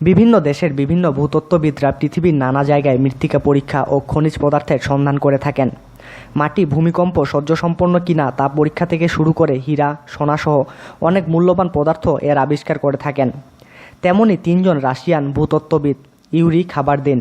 বিভিন্ন দেশের বিভিন্ন ভূতত্ত্ববিদরা পৃথিবীর নানা জায়গায় মৃত্তিকা পরীক্ষা ও খনিজ পদার্থের সন্ধান করে থাকেন। মাটি ভূমিকম্প সহ্যসম্পন্ন কিনা তা পরীক্ষা থেকে শুরু করে হীরা, সোনাসহ অনেক মূল্যবান পদার্থ এর আবিষ্কার করে থাকেন। তেমনি তিনজন রাশিয়ান ভূতত্ত্ববিদ ইউরি খাবারদিন,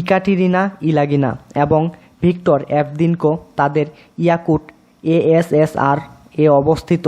ইকাটিরিনা ইলাগিনা এবং ভিক্টর এভদিনকো তাদের ইয়াকুট এএসএসআর এ অবস্থিত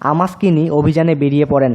আমাস্কিনি অভিযানে বেরিয়ে পড়েন।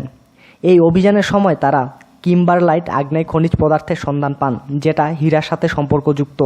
এই অভিযানের সময় তারা কিম্বারলাইট আগ্নেয় খনিজ পদার্থের সন্ধান পান, যেটা হীরার সাথে সম্পর্কযুক্ত।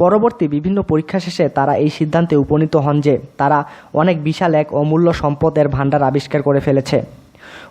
পরবর্তী বিভিন্ন পরীক্ষা শেষে তারা এই সিদ্ধান্তে উপনীত হন যে তারা অনেক বিশাল এক অমূল্য সম্পদের ভাণ্ডার আবিষ্কার করে ফেলেছে।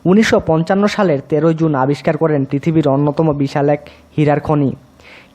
উনিশশো পঞ্চান্ন সালের তেরোই জুন আবিষ্কার করেন পৃথিবীর অন্যতম বিশাল এক হীরার খনি।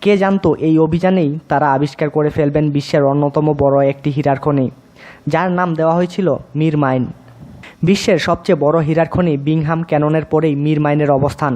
কে জানতো এই অভিযানেই তারা আবিষ্কার করে ফেলবেন বিশ্বের অন্যতম বড় একটি হীরার খনি, যার নাম দেওয়া হয়েছিল মির মাইন। বিশ্বের সবচেয়ে বড় হীরার খনি বিংহাম ক্যাননের পরেই মির মাইনের অবস্থান।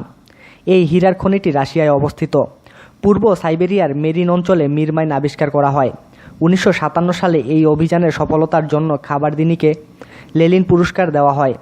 এই হীরার খনিটি রাশিয়ায় অবস্থিত। পূর্ব সাইবেরিয়ার মেরিন অঞ্চলে মির মাইন আবিষ্কার করা হয়। উনিশশো সাতান্ন সালে এই অভিযানের সফলতার জন্য খাবারদিনীকে লেলিন পুরস্কার দেওয়া হয়,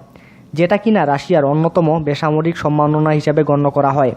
যেটা কিনা রাশিয়ার অন্যতম বেসামরিক সম্মাননা হিসেবে গণ্য করা হয়।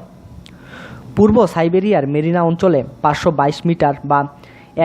পূর্ব সাইবেরিয়ার মেরিনা অঞ্চলে পাঁচশো বাইশ মিটার বা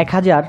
এক হাজার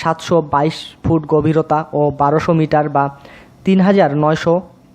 সাতশো বাইশ ফুট গভীরতা ও বারোশো মিটার বা তিন হাজার নয়শো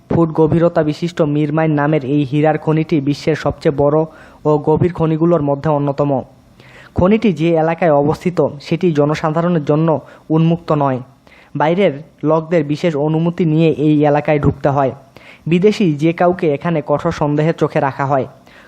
ফুট গভীরতা বিশিষ্ট মিরমাইন নামের এই হীরার খনিটি বিশ্বের সবচেয়ে বড় ও গভীর খনিগুলোর মধ্যে অন্যতম। খনিটি যে এলাকায় অবস্থিত, সেটি জনসাধারণের জন্য উন্মুক্ত নয়। বাইরের লোকদের বিশেষ অনুমতি নিয়ে এই এলাকায় ঢুকতে হয়। বিদেশি যে কাউকে এখানে কঠোর সন্দেহের চোখে রাখা হয়।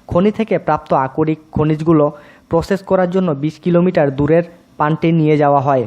খনি থেকে প্রাপ্ত আকরিক খনিজগুলো প্রসেস করার জন্য বিশ কিলোমিটার দূরের পান্টে নিয়ে যাওয়া হয়।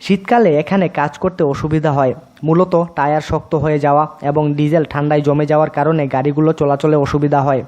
শীতকালে এখানে কাজ করতে অসুবিধা হয়। মূলত টায়ার শক্ত হয়ে যাওয়া এবং ডিজেল ঠান্ডায় জমে যাওয়ার কারণে গাড়িগুলো চলাচলে অসুবিধা হয়।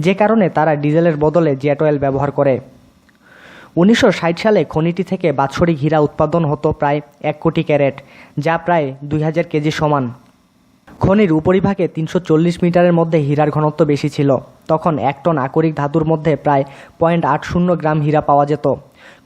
যে কারণে তারা ডিজেলের বদলে জেট অয়েল ব্যবহার করে। উনিশশো ষাট সালে খনিটি থেকে বাৎসরিক হীরা উৎপাদন হতো প্রায় এক কোটি ক্যারেট, যা প্রায় দুই হাজার কেজি সমান। খনির উপরিভাগে তিনশো চল্লিশ মিটারের মধ্যে হীরার ঘনত্ব বেশি ছিল। তখন এক টন আকরিক ধাতুর মধ্যে প্রায় পয়েন্ট আট শূন্য গ্রাম হীরা পাওয়া যেত।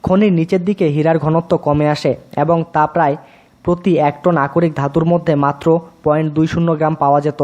খনির নিচের দিকে হীরার ঘনত্ব কমে আসে এবং তা প্রায় প্রতি এক টন আকরিক ধাতুর মধ্যে মাত্র পয়েন্ট দুই শূন্য গ্রাম পাওয়া যেত।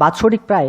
বাৎসরিক প্রায়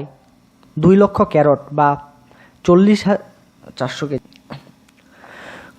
দুই লক্ষ ক্যারট বা চল্লিশ চারশো কেজি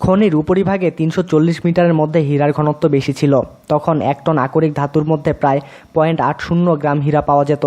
খনির উপরিভাগে তিনশো চল্লিশ মিটারের মধ্যে হীরার ঘনত্ব বেশি ছিল। তখন এক টন আকরিক ধাতুর মধ্যে প্রায় পয়েন্ট আট শূন্য গ্রাম হীরা পাওয়া যেত।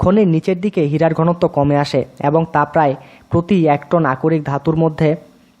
খনির নিচের দিকে হীরার ঘনত্ব কমে আসে এবং তা প্রায় প্রতি এক টন আকরিক ধাতুর মধ্যে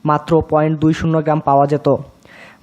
মাত্র পয়েন্ট দুই শূন্য গ্রাম পাওয়া যেত।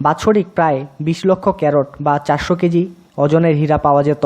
বাৎসরিক প্রায় বিশ লক্ষ ক্যারট বা চারশো কেজি ওজনের হীরা পাওয়া যেত।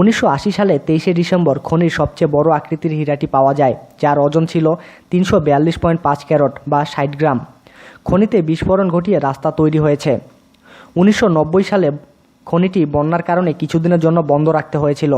উনিশশো আশি সালে তেইশে ডিসেম্বর খনির সবচেয়ে বড় আকৃতির হীরাটি পাওয়া যায়, যার ওজন ছিল তিনশো বিয়াল্লিশ পয়েন্ট পাঁচ ক্যারট বা ষাট গ্রাম। খনিতে বিস্ফোরণ ঘটিয়ে রাস্তা তৈরি হয়েছে। উনিশশো নব্বই সালে খনিটি বন্যার কারণে কিছুদিনের জন্য বন্ধ রাখতে হয়েছিল।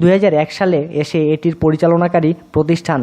দুই হাজার এক সালে এসে এটির পরিচালনাকারী প্রতিষ্ঠান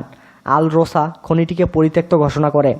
আল রোসা খনিটিকে পরিত্যক্ত ঘোষণা করে।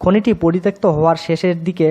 খনিটি পরিত্যক্ত হওয়ার শেষের দিকে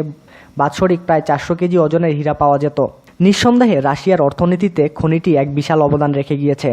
বাৎসরিক প্রায় চারশো কেজি ওজনের হীরা পাওয়া যেত। নিঃসন্দেহে রাশিয়ার অর্থনীতিতে খনিটি এক বিশাল অবদান রেখে গিয়েছে।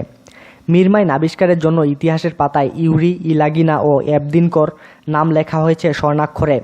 মিরমাইন আবিষ্কারের জন্য ইতিহাসের পাতায় ইউরি, ইলাগিনা ও অ্যাবদিনকর নাম লেখা হয়েছে স্বর্ণাক্ষরে।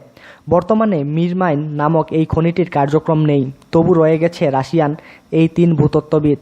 বর্তমানে মিরমাইন নামক এই খনিটির কার্যক্রম নেই, তবু রয়ে গেছে রাশিয়ান এই তিন ভূতত্ত্ববিদ।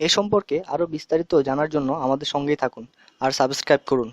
এ সম্পর্কে আরও বিস্তারিত জানার জন্য আমাদের সঙ্গেই থাকুন, আর সাবস্ক্রাইব করুন।